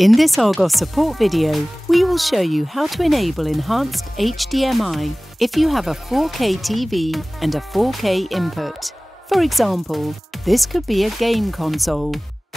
In this Argos support video, we will show you how to enable enhanced HDMI if you have a 4K TV and a 4K input. For example, this could be a game console.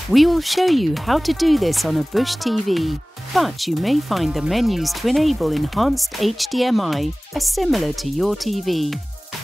We will show you how to do this on a Bush TV, but you may find the menus to enable enhanced HDMI are similar to your TV.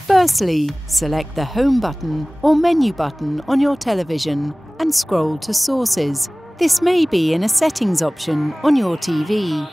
Firstly, select the Home button or Menu button on your television and scroll to Sources this may be in a settings option on your TV.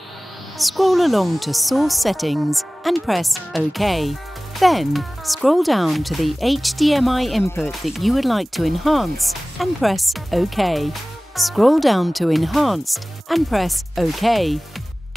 Scroll along to Source Settings and press OK. Then, scroll down to the HDMI input that you would like to enhance and press OK. Scroll down to Enhanced and press OK.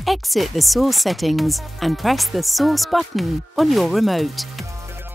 Exit the source settings and press the Source button on your remote.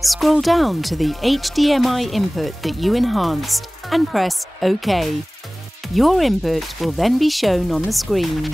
Scroll down to the HDMI input that you enhanced and press OK. Your input will then be shown on the screen.